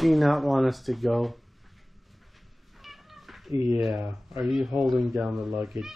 she not want us to go? Yeah. Are you holding down the luggage?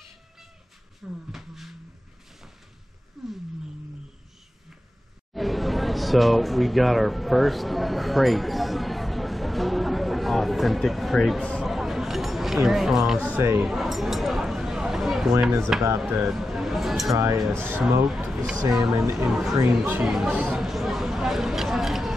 So we got our first crepes. Authentic crepes in. Francais. Gwen is about to try a smoked salmon and cream cheese.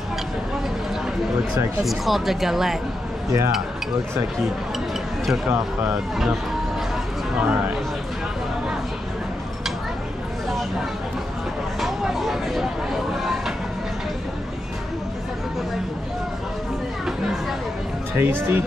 Looks like It's called the galette. yeah, looks like he took off uh, enough. All right. Tasty.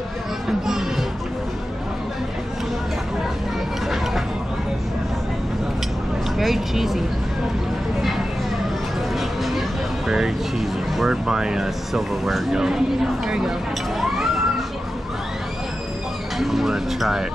It's very cheesy. Very cheesy. Where'd my uh, silverware go? There you go. I'm gonna try it.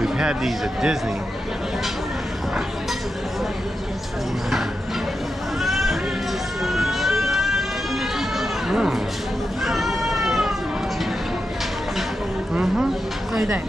We've had these at Disney. Mmm. Mm-hmm. What do you think?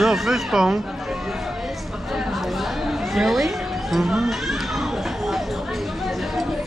Little fish bone. Really? Mm-hmm.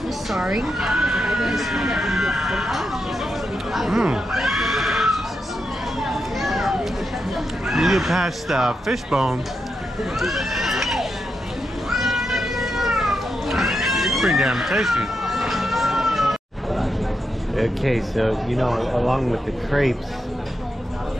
I'm sorry. Mmm. You get past uh, fish bone. Pretty damn tasty. Okay, so you know, along with the crepes,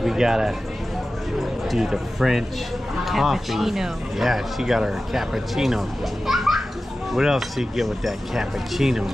we gotta do the French coffee. Cappuccino. Yeah, she got her cappuccino. What else do you get with that cappuccino?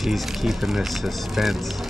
She's keeping the suspense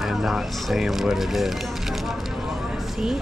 and not saying what it is. See?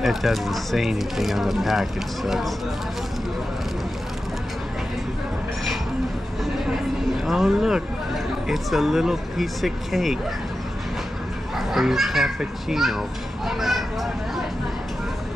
It doesn't say anything on the package, so it's. Oh, look, it's a little piece of cake for your cappuccino.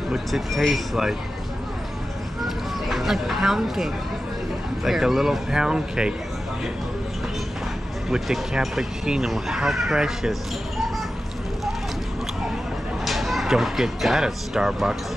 What's it taste like? Like pound cake. Like Here. a little pound cake with the cappuccino. How precious. Don't get that at Starbucks.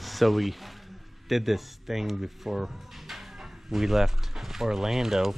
So we did this thing before we left Orlando.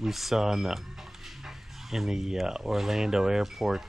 We saw in the in the uh, Orlando airport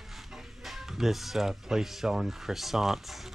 this uh, place selling croissants.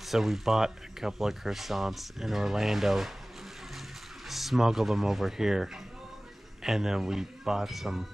So we bought a couple of croissants in Orlando, smuggled them over here, and then we bought some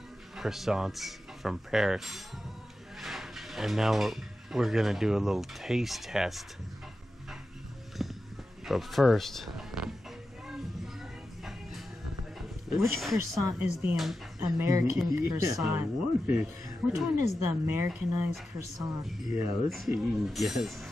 croissants from Paris. And now we're, we're gonna do a little taste test. But first, Which croissant is the American croissant? wonder. Which one is the Americanized croissant? Yeah, let's see if you can guess.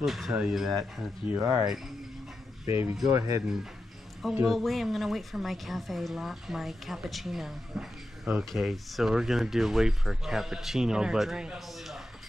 We'll tell you that a few. All right, baby, go ahead and Oh well, it. wait. I'm gonna wait for my cafe la- my cappuccino. Okay, so we're gonna do wait for a cappuccino, but drinks.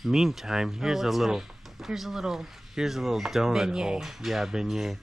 meantime, here's oh, a little Here's a little. here's a little donut Beignet. hole. Yeah, beignet.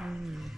Mm.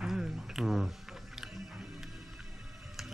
Mm. Mm,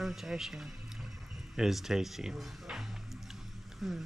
Oh, tasty. it is tasty. Hmm.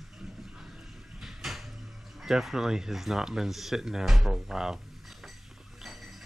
Definitely has not been sitting there for a while.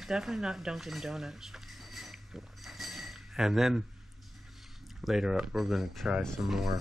Definitely not Dunkin' Donuts. And then later up, we're gonna try some more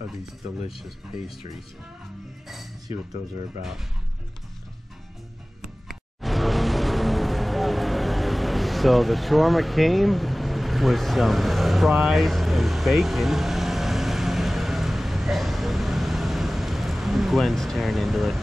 of these delicious pastries. See what those are about. So the shawarma came with some fries and bacon. Gwen's tearing into it.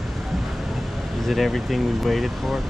Is it everything we waited for?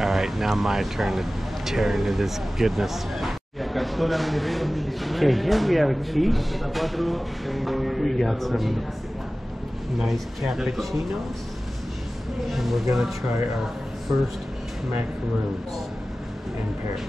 Alright, now my turn to tear into this goodness. Okay, here we have a quiche. We got some nice cappuccinos. And we're gonna try our first macaroons. in Paris.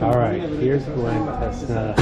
All right, here's Gwen Tesnada.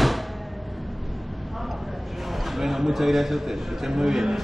Bueno, muchas gracias a usted. Estén muy bien.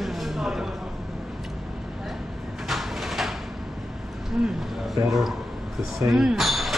Better, the same, mm.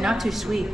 Not too sweet.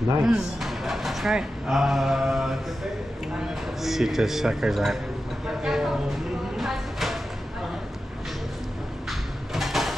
nice. Try it. Si te sacas that.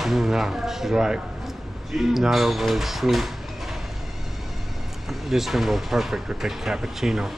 Mm, no, she's right. Not overly sweet. This can go perfect with the cappuccino.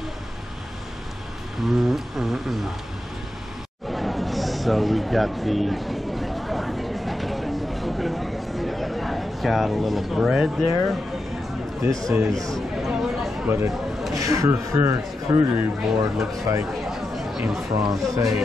Mm, mm, mm. So we got the got a little bread there. This is what a charcuterie board looks like in Francais.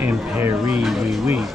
In Paris, oui, oui.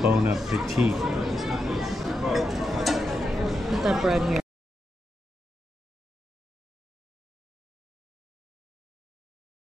Bon appetit. That bread here.